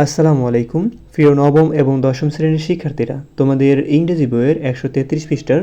আসসালামু আলাইকুম। প্রিয় নবম এবং দশম শ্রেণির শিক্ষার্থীরা, তোমাদের ইংরেজি বইয়ের একশো তেত্রিশ পৃষ্ঠার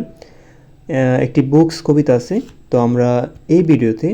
একটি বুকস কবিতা আছে। তো আমরা এই ভিডিওতে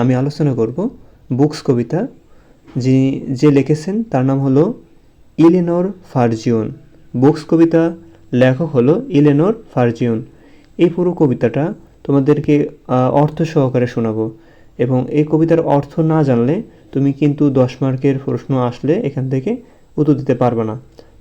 আমি আলোচনা করব বুকস কবিতা। যিনি যে লিখেছেন, তার নাম হলো ইলেনর ফার্জিওন। বুকস কবিতা লেখক হলো ইলেনর ফার্জিওন। এই পুরো কবিতাটা তোমাদেরকে অর্থ সহকারে শোনাবো। এবং এই কবিতার অর্থ না জানলে তুমি কিন্তু দশ মার্কের প্রশ্ন আসলে এখান থেকে উত্তর দিতে পারবে না।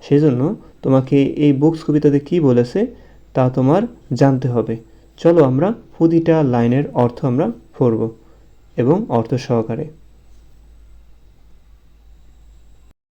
সেই জন্য তোমাকে এই বুকস কবিতাতে কী বলেছে তা তোমার জানতে হবে। চলো আমরা প্রতিটা লাইনের অর্থ আমরা পড়ব এবং অর্থ সহকারে।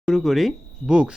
শুরু করি books,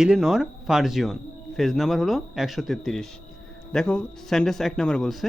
Eleanor Farjeon. Page number হলো একশো তেত্রিশ। দেখো সেন্টেন্স এক নাম্বার বলছে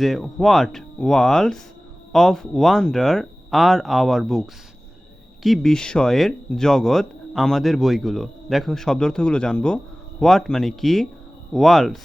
যে, what worlds of wonder are our books. কি বিস্ময়ের জগৎ আমাদের বইগুলো। দেখো, শব্দার্থগুলো জানব। হোয়াট মানে কি? ওয়ার্ল্ডস।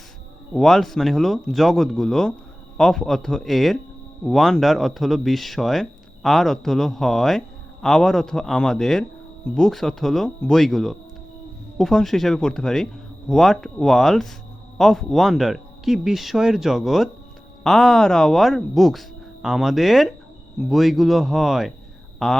ওয়ার্ল্ডস মানে হলো জগৎগুলো। অফ অর্থ এর, ওয়ান্ডার অর্থ হলো বিস্ময়। আর অর্থ হলো হয়। আওয়ার অর্থ আমাদের। বুকস অর্থ হলো বইগুলো। উপাংশ হিসাবে পড়তে পারি। What worlds of wonder. কি বিস্ময়ের জগৎ? Are our books. আমাদের বইগুলো হয়।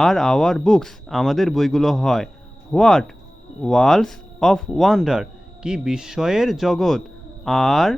আর আওয়ার বুকস আমাদের বইগুলো হয়। হোয়াট ওয়ার্ল্ডস অফ ওয়ান্ডার কি বিস্ময়ের জগৎ। আর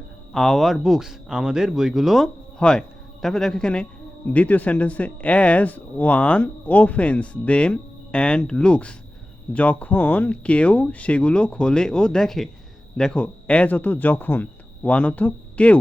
আওয়ার বুকস আমাদের বইগুলো হয়। তারপর দেখো এখানে দ্বিতীয় সেন্টেন্সে as one opens them and looks যখন কেউ সেগুলো খোলে ও দেখে। দেখো অ্যাজ অত যখন ওয়ান অর্থ কেউ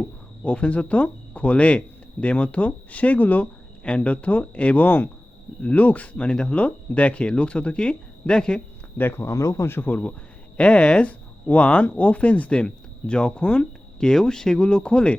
ওফেন্স অত খোলে। দেম অর্থ সেগুলো অ্যান্ড অর্থ এবং লুকস মানে হলো দেখে। লুকস অত কি? দেখে। দেখো, আমরা উপাংশ পড়ব অ্যাজ ওয়ান ওফেন্স দেম যখন কেউ সেগুলো খোলে।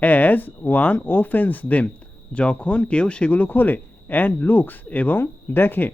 অ্যাজ ওয়ান ওফেন্স দেম যখন কেউ সেগুলো খোলে। অ্যান্ড লুকস এবং দেখে।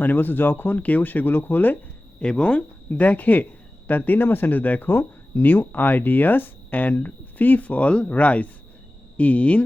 মানে বলছে যখন কেউ সেগুলো খোলে এবং দেখে। তার তিন নম্বর সেন্টেন্স দেখো। New ideas and people rise in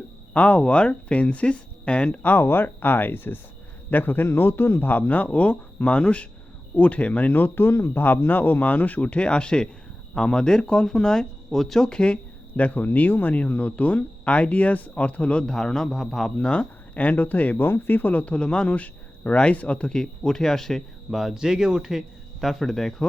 our fancies and our eyes দেখো, এখানে নতুন ভাবনা ও মানুষ উঠে মানে নতুন ভাবনা ও মানুষ উঠে আসে আমাদের কল্পনায় ও চোখে। দেখো নিউ মানে নতুন আইডিয়াস অর্থ হলো ধারণা বা ভাবনা অ্যান্ড অর্থ এবং পিপল অর্থ হলো মানুষ। রাইস অর্থ কি? উঠে আসে বা জেগে ওঠে। তারপরে দেখো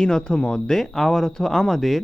ইন অর্থ মধ্যে আওয়ার অর্থ আমাদের।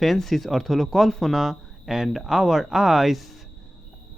ফেন্সিস অর্থ হলো কল্পনা। অ্যান্ড আওয়ার আইস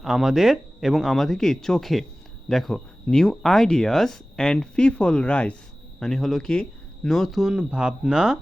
আমাদের এবং আমাদের কি চোখে। দেখো new ideas and people rise মানে হলো কি? নতুন ভাবনা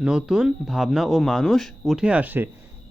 নতুন ভাবনা ও মানুষ উঠে আসে।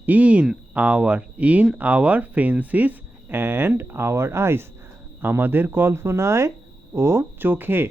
In our in our fancies and our eyes আমাদের কল্পনায় ও চোখে।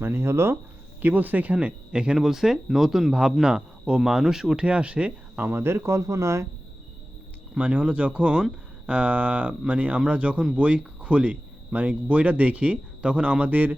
মানে হলো, কি বলছে এখানে? এখানে বলছে, নতুন ভাবনা ও মানুষ উঠে আসে আমাদের কল্পনায়। মানে হলো যখন মানে আমরা যখন বই খুলি মানে বইটা দেখি, তখন আমাদের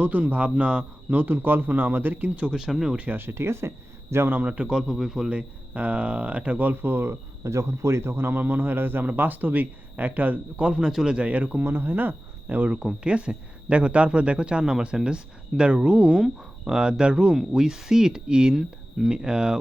নতুন ভাবনা, নতুন কল্পনা আমাদের কিন্তু চোখের সামনে উঠে আসে, ঠিক আছে? যেমন আমরা একটা গল্প বই পড়লে একটা গল্প যখন পড়ি, তখন আমার মনে হয় লাগে যে আমরা বাস্তবিক একটা কল্পনা চলে যায়, এরকম মনে হয় না? ওরকম, ঠিক আছে? দেখো, তারপরে দেখো চার number sentence the room the room we sit in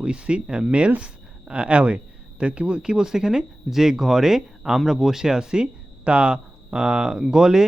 we sit melts away তো কী বলছে এখানে? যে ঘরে আমরা বসে আছি, তা গলে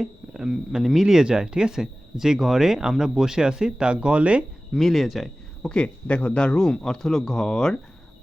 মানে মিলিয়ে যায়, ঠিক আছে? যে ঘরে আমরা বসে আছি, তা গলে মিলিয়ে যায়। ওকে, দেখো, দ্য রুম, অর্থ হলো ঘর,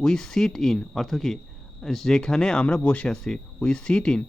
উই সিট ইন, অর্থ কি? যেখানে আমরা বসে আছি, উই সিট ইন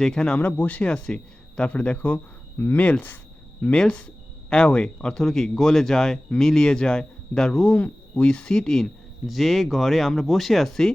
যেখানে আমরা বসে আছি। তারপরে দেখো, মেলস মেলস অ্যাওয়ে, অর্থ হলো কি? গলে যায়, মিলিয়ে যায়। The room we sit in, যে ঘরে আমরা বসে আছি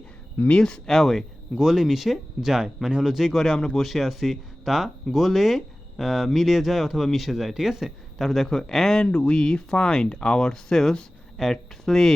মিলস অ্যাওয়ে, গোলে মিশে যায়। মানে হলো যে ঘরে আমরা বসে আছি, তা গোলে মিলিয়ে যায় অথবা মিশে যায়, ঠিক আছে? তারপর দেখো and we find ourselves at play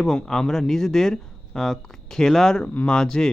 এবং আমরা নিজেদের খেলার মাঝে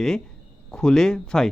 খুলে পাই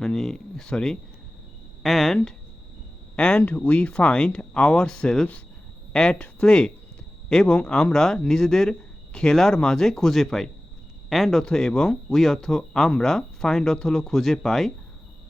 মানে sorry and and we find ourselves at play এবং আমরা নিজেদের খেলার মাঝে খুঁজে পাই। অ্যান্ড অর্থ এবং উই অর্থ আমরা ফাইন্ড অর্থ হলো খুঁজে পাই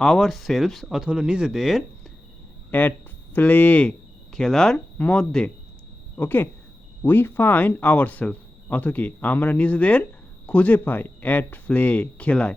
আওয়ার সেলফস অর্থ হলো নিজেদের অ্যাট প্লে খেলার মধ্যে okay we find our self অর্থ কি? আমরা নিজেদের খুঁজে পাই অ্যাট প্লে খেলায়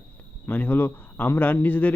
মানে হলো আমরা নিজেদের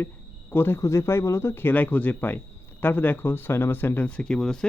কোথায় খুঁজে পাই বলো তো খেলায় খুঁজে পাই। তারপর দেখো ছয় নম্বর সেন্টেন্সে কী বলেছে?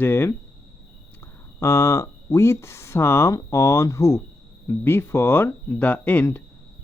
যে with some on who before the end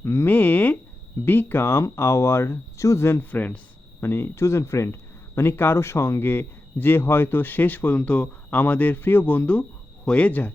may become our chosen friends মানে চুজেন ফ্রেন্ড মানে কারও সঙ্গে যে হয়তো শেষ পর্যন্ত আমাদের প্রিয় বন্ধু হয়ে যায়।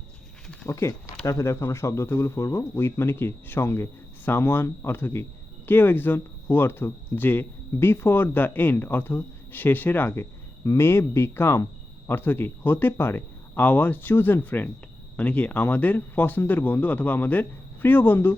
ওকে? তারপরে দেখো আমরা শব্দ অর্থগুলো পড়ব। উইথ মানে কি? সঙ্গে। সামওয়ান অর্থ কি? কেউ একজন। হু অর্থ? যে বিফোর দ্য এন্ড অর্থ শেষের আগে। মে বিকাম অর্থ কি? হতে পারে। আওয়ার চুজেন ফ্রেন্ড মানে কি, আমাদের পছন্দের বন্ধু অথবা আমাদের প্রিয় বন্ধু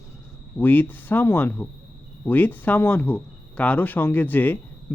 with someone who with someone who কারও সঙ্গে যে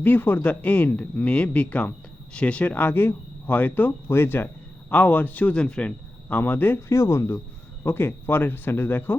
before the end may become শেষের আগে হয়তো হয়ে যায়। আওয়ার চুজেন ফ্রেন্ড আমাদের প্রিয় বন্ধু। ওকে পরের সেন্টেন্স দেখো।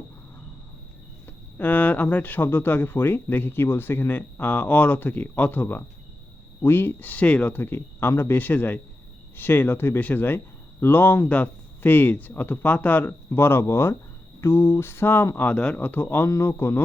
আমরা একটা শব্দ তো আগে পড়ি, দেখি কি বলছে এখানে। অর অর্থ কি? অথবা। উই সেল অর্থ কি? আমরা বেসে যাই। সেল অর্থ কি? বেসে যাই। লং দ্য ফেজ অথ পাতার বরাবর টু সাম আদার অথ অন্য কোনো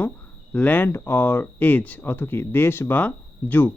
ল্যান্ড অর এজ অথ কি, দেশ বা যুগ।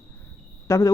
তারপরে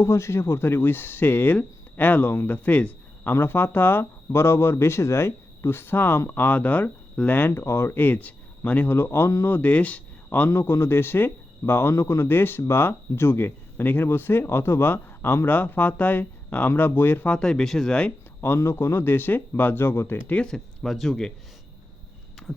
পড়তে পারি we sail along the page আমরা পাতা বরাবর বেসে যাই to some other land or age মানে হলো অন্য দেশ, অন্য কোনো দেশে বা অন্য কোনো দেশ বা যুগে। মানে এখানে বলছে অথবা আমরা ফাতায় আমরা বইয়ের ফাতায় বেসে যাই অন্য কোনো দেশে বা জগতে, ঠিক আছে? বা যুগে।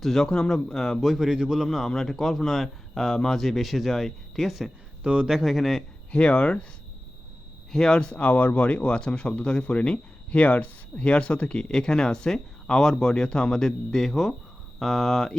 তো যখন আমরা বই পড়ি যে বললাম না, আমরা একটা কল্পনার মাঝে বেসে যাই, ঠিক আছে? তো দেখো এখানে হেয়ার্স হেয়ার্স আওয়ার বডি ও আচ্ছা আমরা শব্দটাকে পড়ে নিই। হেয়ার্স হেয়ার্স অর্থ কি? এখানে আছে আওয়ার বডি অর্থ আমাদের দেহ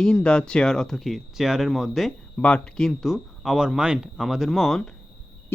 ইন দ্য চেয়ার অর্থ কি? চেয়ারের মধ্যে বাট কিন্তু আওয়ার মাইন্ড আমাদের মন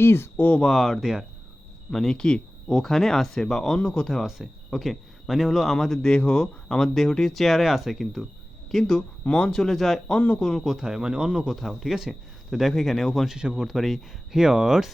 ইজ ওভার দেয়ার মানে কি? ওখানে আছে বা অন্য কোথাও আছে। ওকে মানে হলো আমাদের দেহ আমাদের দেহটি চেয়ারে আছে কিন্তু। কিন্তু মন চলে যায় অন্য কোনো কোথায় মানে অন্য কোথাও, ঠিক আছে? তো দেখো এখানে ওপেন শেষে পড়তে পারি here's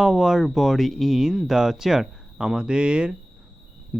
our body in the chair আমাদের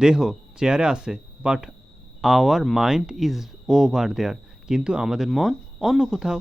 দেহ চেয়ারে আছে but our mind is over there কিন্তু আমাদের মন অন্য কোথাও।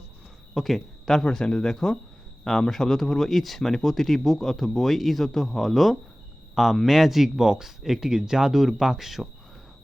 ওকে তারপর সেন্টেন্স দেখো, আমরা শব্দ তো পড়ব ইচ মানে প্রতিটি বুক অথবা বই ইজ অত হলো আ ম্যাজিক বক্স একটি জাদুর বাক্স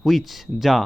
হুইচ যা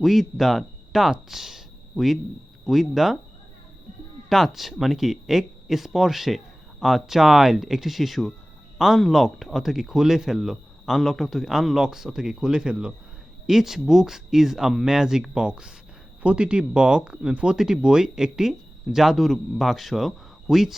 with the touch with with the touch মানে কি, এক স্পর্শে আ চাইল্ড একটি শিশু আনলকড অর্থ কি খুলে ফেলল আনলকড অর্থ আনলকস অর্থ কি খুলে ফেলল। Each books is a magic box প্রতিটি বক প্রতিটি বই একটি জাদুর বাক্স which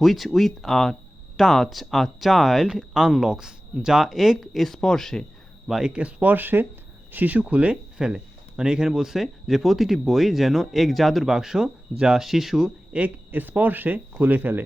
which with a touch a child unlocks যা এক স্পর্শে বা এক স্পর্শে শিশু খুলে ফেলে। মানে এখানে বলছে যে প্রতিটি বই যেন এক জাদুর বাক্স যা শিশু এক স্পর্শে খুলে ফেলে।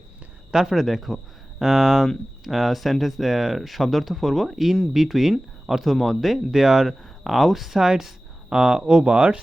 তারপরে দেখো সেন্টেন্স শব্দার্থ পড়ব। ইন বিটুইন অর্থ মধ্যে দে আর আউটসাইডস ওভার্স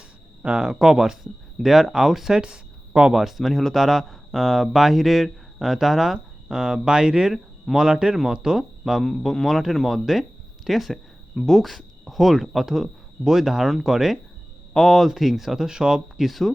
কভার্স দে আর আউটসাইডস কভার্স মানে হলো তারা বাহিরের তারা বাইরের মলাটের মতো বা মলাটের মধ্যে, ঠিক আছে? বুকস হোল্ড অথ, বই ধারণ করে অল থিংস অথ সব কিছু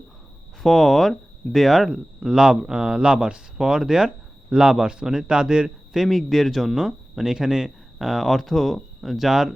for their love lovers for their lovers মানে তাদের প্রেমিকদের জন্য মানে এখানে অর্থ যার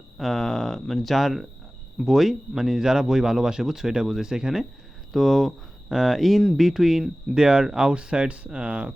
মানে যার বই মানে যারা বই ভালোবাসে, বুঝছ? এটা বুঝেছে এখানে। তো in between their outsides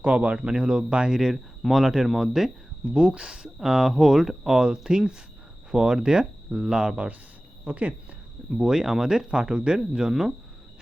cover মানে হলো বাহিরের মলাটের মধ্যে books hold all things for their lovers okay বই আমাদের পাঠকদের জন্য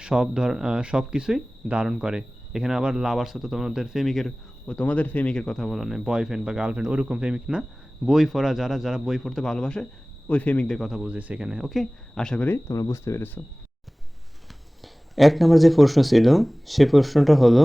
সব ধর সব কিছুই ধারণ করে। এখানে আবার লাভার্স হতো তোমাদের প্রেমিকের, ও তোমাদের প্রেমিকের কথা বলা নয় বয়ফ্রেন্ড বা গার্লফ্রেন্ড ওরকম প্রেমিক না। বই পড়া, যারা যারা বই পড়তে ভালোবাসে, ওই প্রেমিকদের কথা বুঝেছে এখানে। ওকে আশা করি তোমরা বুঝতে পেরেছ। এক নম্বর যে প্রশ্ন ছিল, সে প্রশ্নটা হলো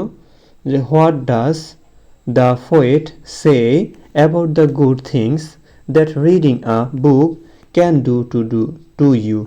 যে what does the poet say about the good things that reading a book can do to do to you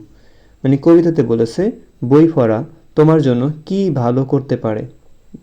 মানে কবিতাতে বলেছে, বই পড়া তোমার জন্য কি ভালো করতে পারে?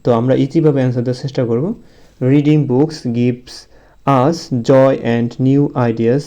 তো আমরা ইজিভাবে অ্যান্সার দেওয়ার চেষ্টা করব। Reading books gives us joy and new ideas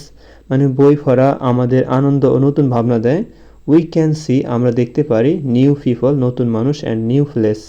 মানে বই পড়া আমাদের আনন্দ ও নতুন ভাবনা দেয়। উই ক্যান সি আমরা দেখতে পারি নিউ পিপল নতুন মানুষ অ্যান্ড নিউ প্লেস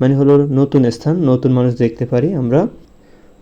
মানে হলো নতুন স্থান, নতুন মানুষ দেখতে পারি আমরা।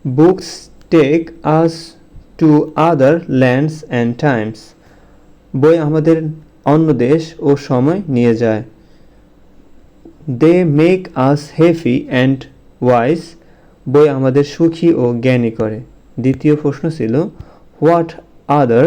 Books take us to other lands and times বই আমাদের অন্য দেশ ও সময় নিয়ে যায়। They make us happy and wise বই আমাদের সুখী ও জ্ঞানী করে। দ্বিতীয় প্রশ্ন ছিল what other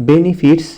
benefits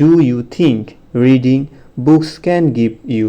do you think reading books can give you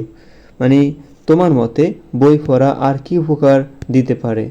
মানে তোমার মতে, বই পড়া আর কি উপকার দিতে পারে?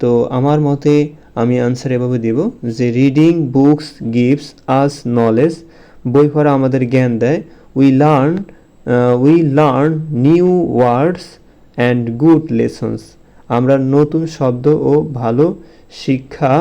তো আমার মতে, আমি আনসার এভাবে দিব যে reading books gives us knowledge বই পড়া আমাদের জ্ঞান দেয়। We learn we learn new words and good lessons আমরা নতুন শব্দ ও ভালো শিক্ষা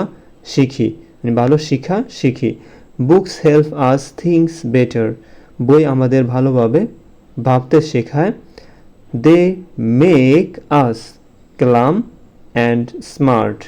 শিখি। মানে ভালো শিক্ষা শিখি। Books help us things better বই আমাদের ভালোভাবে ভাবতে শেখায়। They make us calm and smart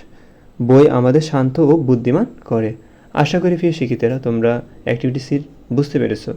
বই আমাদের শান্ত ও বুদ্ধিমান করে। আশা করি প্রিয় শিক্ষিতেরা, তোমরা অ্যাক্টিভিটিসির বুঝতে পেরেছ।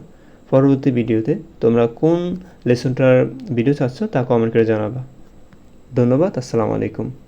পরবর্তী ভিডিওতে তোমরা কোন লেসনটার ভিডিও চাচ্ছ তা কমেন্ট করে জানাবা। ধন্যবাদ, আসসালামু আলাইকুম।